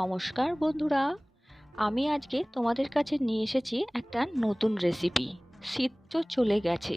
নমস্কার বন্ধুরা। আমি আজকে তোমাদের কাছে নিয়ে এসেছি একটা নতুন রেসিপি শীত তো চলে গেছে,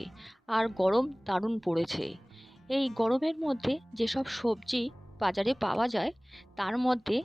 আর গরম দারুণ পড়েছে। এই গরমের মধ্যে যেসব সবজি বাজারে পাওয়া যায়, তার মধ্যে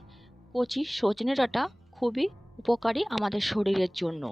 কচি সজনে ডাঁটা খুবই উপকারী আমাদের শরীরের জন্য।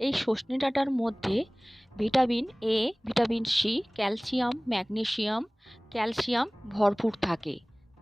এই সজনে ডাঁটার মধ্যে vitamin A vitamin C calcium, magnesium, calcium ভরপুর থাকে।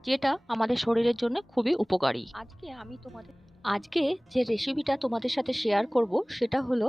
যেটা আমাদের শরীরের জন্য খুবই উপকারী। আজকে আমি তোমাদের আজকে যে রেসিপিটা তোমাদের সাথে শেয়ার করব সেটা হলো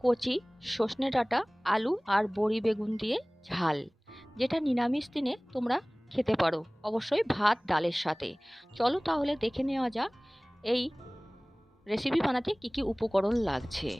কচি সজনে ডাঁটা আলু আর বড়ি বেগুন দিয়ে ঝাল যেটা নিরামিষ দিনে তোমরা খেতে পারো অবশ্যই ভাত ডালের সাথে। চলো তাহলে দেখে নেওয়া যাক এই রেসিপি বানাতে কি কি উপকরণ লাগছে।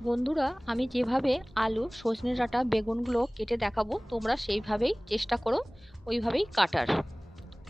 বন্ধুরা আমি যেভাবে আলু সজনে ডাঁটা বেগুনগুলো কেটে দেখাবো তোমরা সেইভাবেই চেষ্টা করো ওইভাবেই কাটার।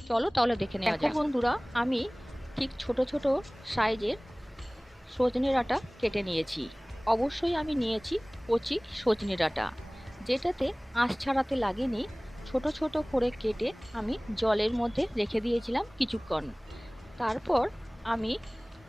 চলো তাহলে দেখে নেওয়া যাক। বন্ধুরা আমি ঠিক ছোট ছোট সাইজের সজনে ডাঁটা কেটে নিয়েছি। অবশ্যই আমি নিয়েছি কচি সজনে ডাঁটা। যেটাতে আঁশ ছাড়াতে লাগেনি ছোট ছোট করে কেটে আমি জলের মধ্যে রেখে দিয়েছিলাম কিছুক্ষণ। তারপর আমি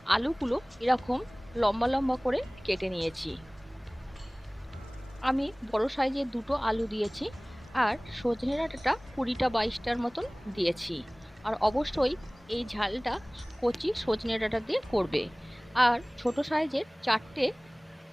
আলুগুলো এরকম লম্বা লম্বা করে কেটে নিয়েছি। আমি বড় সাইজের দুটো আলু দিয়েছি আর সজনে ডাঁটাটা কুড়িটা বাইশটার মতন দিয়েছি। আর অবশ্যই এই ঝালটা কচি সজনে ডাঁটা দিয়ে করবে। আর ছোট সাইজের চারটে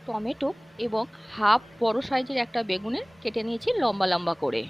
টমেটো এবং হাফ বড় সাইজের একটা বেগুনের কেটে নিয়েছি লম্বা লম্বা করে।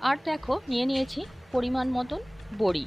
আর দেখো, নিয়ে নিয়েছি পরিমাণ মতন বড়ি।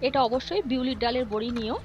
এটা অবশ্যই বিউলির ডালের বড়ি নিয়েও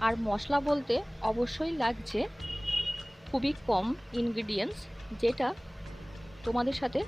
আর মশলা বলতে অবশ্যই লাগছে খুবই কম ইনগ্রিডিয়েন্টস যেটা তোমাদের সাথে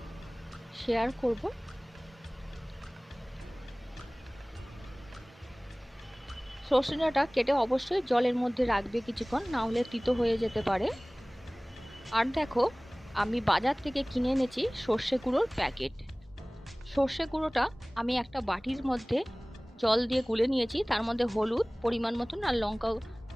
শেয়ার করব। সর্ষেটা কেটে অবশ্যই জলের মধ্যে রাখবে কিছুক্ষণ, না হলে তিতো হয়ে যেতে পারে। আর দেখো, আমি বাজার থেকে কিনে এনেছি সর্ষে গুঁড়োর প্যাকেট। সর্ষে গুঁড়োটা আমি একটা বাটির মধ্যে জল দিয়ে গুলে নিয়েছি, তার মধ্যে হলুদ, পরিমাণ মতন আর লঙ্কা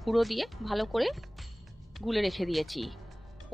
গুঁড়ো দিয়ে ভালো করে গুলে রেখে দিয়েছি।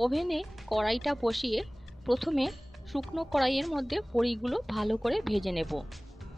ওভেনে কড়াইটা বসিয়ে প্রথমে শুকনো কড়াইয়ের মধ্যে বড়িগুলো ভালো করে ভেজে নেব।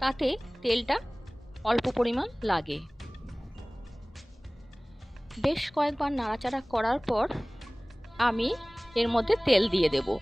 তাতে তেলটা অল্প পরিমাণ লাগে। বেশ কয়েকবার নাড়াচাড়া করার পর আমি এর মধ্যে তেল দিয়ে দেবো।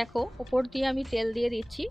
দেখো, ওপর দিয়ে আমি তেল দিয়ে দিচ্ছি।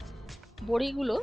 বড়িগুলো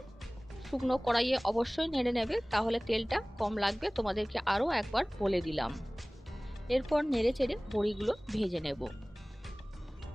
শুকনো কড়াইয়ে অবশ্যই নেড়ে নেবে, তাহলে তেলটা কম লাগবে। তোমাদেরকে আরও একবার বলে দিলাম। এরপর নেড়ে চেড়ে বড়িগুলো ভেজে নেব।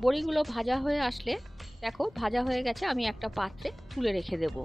বড়িগুলো ভাজা হয়ে আসলে, দেখো, ভাজা হয়ে গেছে, আমি একটা পাত্রে তুলে রেখে দেব।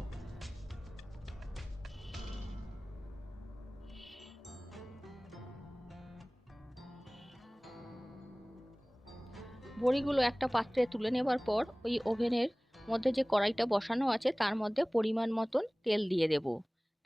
বড়িগুলো একটা পাত্রে তুলে নেবার পর ওই ওভেনের মধ্যে যে কড়াইটা বসানো আছে, তার মধ্যে পরিমাণ মতন তেল দিয়ে দেব।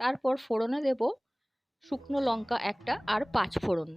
তারপর ফোড়নে দেব শুকনো লঙ্কা একটা আর পাঁচ ফোড়ন।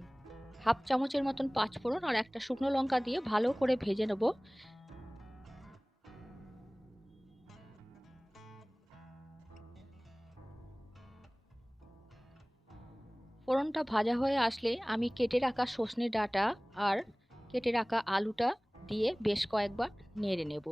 হাফ চামচের মতন পাঁচ ফোড়ন আর একটা শুকনো লঙ্কা দিয়ে ভালো করে ভেজে নেব। ফোড়নটা ভাজা হয়ে আসলে আমি কেটে রাখা সজনে ডাঁটা আর কেটে রাখা আলুটা দিয়ে বেশ কয়েকবার নেড়ে নেব।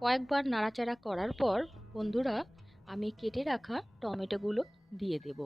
কয়েকবার নাড়াচাড়া করার পর বন্ধুরা, আমি কেটে রাখা টমেটোগুলো দিয়ে দেব।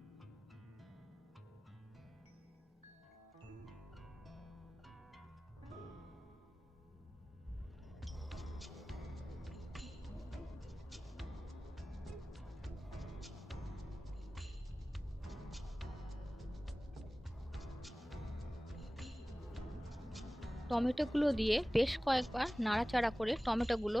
টমেটোগুলো দিয়ে বেশ কয়েকবার নাড়াচাড়া করে টমেটোগুলো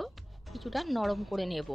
কিছুটা নরম করে নেব।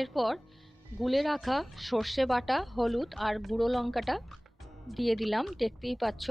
এরপর গুলে রাখা সর্ষে বাটা, হলুদ আর গুঁড়ো লঙ্কাটা দিয়ে দিলাম, দেখতেই পাচ্ছ।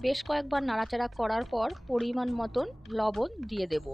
বেশ কয়েকবার নাড়াচাড়া করার পর পরিমাণ মতন লবণ দিয়ে দেব।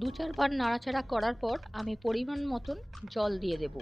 দু চারবার নাড়াচাড়া করার পর আমি পরিমাণ মতন জল দিয়ে দেব।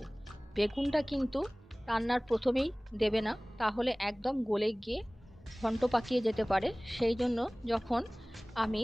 বেগুনটা কিন্তু রান্নার প্রথমেই দেবে না, তাহলে একদম গলে গিয়ে ঘন্ট পাকিয়ে যেতে পারে, সেই জন্য যখন আমি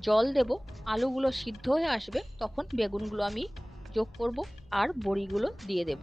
জল দেব, আলুগুলো সিদ্ধ হয়ে আসবে, তখন বেগুনগুলো আমি যোগ করব আর বড়িগুলো দিয়ে দেব।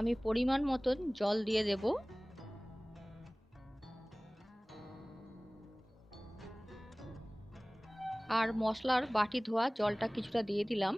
আমি পরিমাণ মতন জল দিয়ে দেব। আর মশলার বাটি ধোয়া জলটা কিছুটা দিয়ে দিলাম।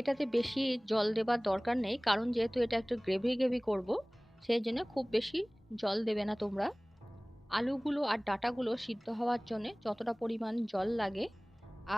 এটাতে বেশি জল দেবার দরকার নেই, কারণ যেহেতু এটা একটু গ্রেভি গ্রেভি করব, সেই জন্য খুব বেশি জল দেবে না তোমরা। আলুগুলো আর ডাটাগুলো সিদ্ধ হওয়ার জন্য যতটা পরিমাণ জল লাগে,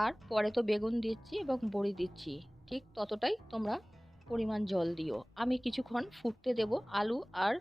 আর পরে তো বেগুন দিচ্ছি এবং বড়ি দিচ্ছি, ঠিক ততটাই তোমরা পরিমাণ জল দিও। আমি কিছুক্ষণ ফুটতে দেব আলু আর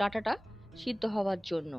ডাটাটা সিদ্ধ হওয়ার জন্য।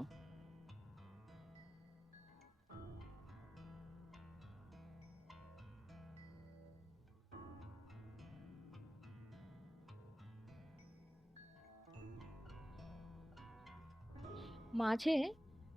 মাঝে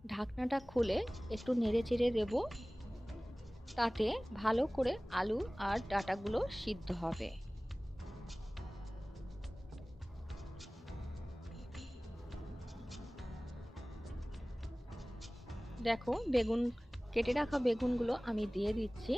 ঢাকনাটা খুলে একটু নেড়ে চেড়ে দেব, তাতে ভালো করে আলু আর ডাটাগুলো সিদ্ধ হবে। দেখো, বেগুন, কেটে রাখা বেগুনগুলো আমি দিয়ে দিচ্ছি।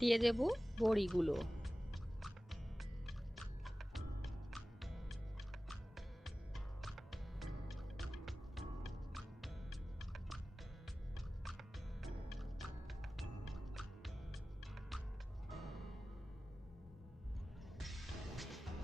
দিয়ে দেব বড়িগুলো।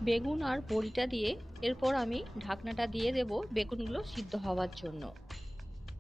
বেগুন আর বড়িটা দিয়ে এরপর আমি ঢাকনাটা দিয়ে দেব বেগুনগুলো সিদ্ধ হওয়ার জন্য।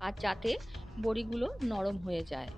আর যাতে বড়িগুলো নরম হয়ে যায়।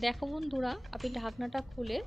দেখো বন্ধুরা, আমি ঢাকনাটা খুলে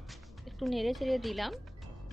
একটু নেড়ে চেড়ে দিলাম।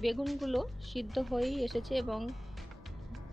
বেগুনগুলো সিদ্ধ হয়েই এসেছে এবং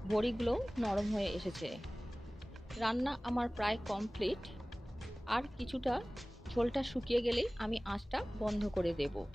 বড়িগুলো নরম হয়ে এসেছে। রান্না আমার প্রায় কমপ্লিট। আর কিছুটা ঝোলটা শুকিয়ে গেলেই আমি আঁচটা বন্ধ করে দেব।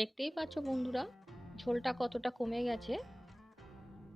দেখতেই পাচ্ছ বন্ধুরা, ঝোলটা কতটা কমে গেছে।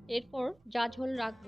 এরপর যা ঝোল রাখব,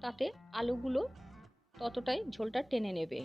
তাতে আলুগুলো ততটাই ঝোলটা টেনে নেবে।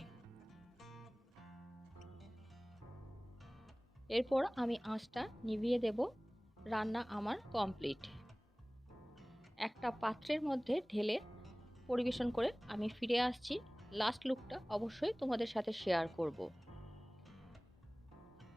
এরপর আমি আঁচটা নিভিয়ে দেব, রান্না আমার কমপ্লিট। একটা পাত্রের মধ্যে ঢেলে পরিবেশন করে আমি ফিরে আসছি। লাস্ট লুকটা অবশ্যই তোমাদের সাথে শেয়ার করব।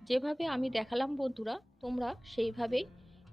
যেভাবে আমি দেখালাম বন্ধুরা, তোমরা সেইভাবেই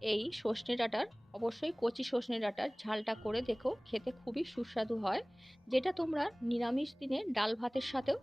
এই সজনে ডাঁটার, অবশ্যই কচি সজনে ডাঁটার ঝালটা করে দেখো, খেতে খুবই সুস্বাদু হয়, যেটা তোমরা নিরামিষ দিনে ডাল ভাতের সাথেও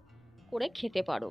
করে খেতে পারো।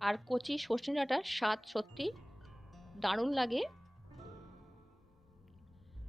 আর কচি সজনে ডাঁটার স্বাদ সত্যি দারুণ লাগে।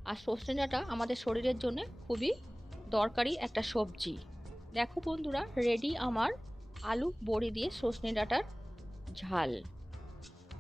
আর সজনে ডাঁটা আমাদের শরীরের জন্য খুবই দরকারি একটা সবজি। দেখো বন্ধুরা রেডি আমার আলু বড়ি দিয়ে সজনে ডাঁটার ঝাল।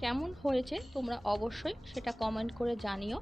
কেমন হয়েছে তোমরা অবশ্যই সেটা কমেন্ট করে জানিও।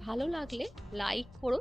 ভালো লাগলে লাইক করো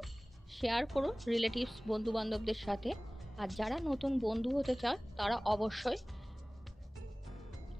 শেয়ার করো রিলেটিভস বন্ধুবান্ধবদের সাথে। আর যারা নতুন বন্ধু হতে চায় তারা অবশ্যই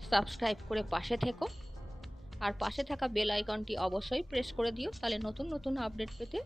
সাবস্ক্রাইব করে পাশে থেকো। আর পাশে থাকা বেল আইকনটি অবশ্যই প্রেস করে দিও, তাহলে নতুন নতুন আপডেট পেতে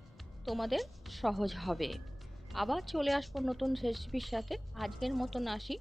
তোমাদের সহজ হবে। আবার চলে আসব নতুন রেসিপির সাথে। আজকের মতন আসি।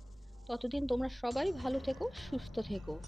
ততদিন তোমরা সবাই ভালো থেকো, সুস্থ থেকো।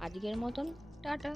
আজকের মতন টাটা।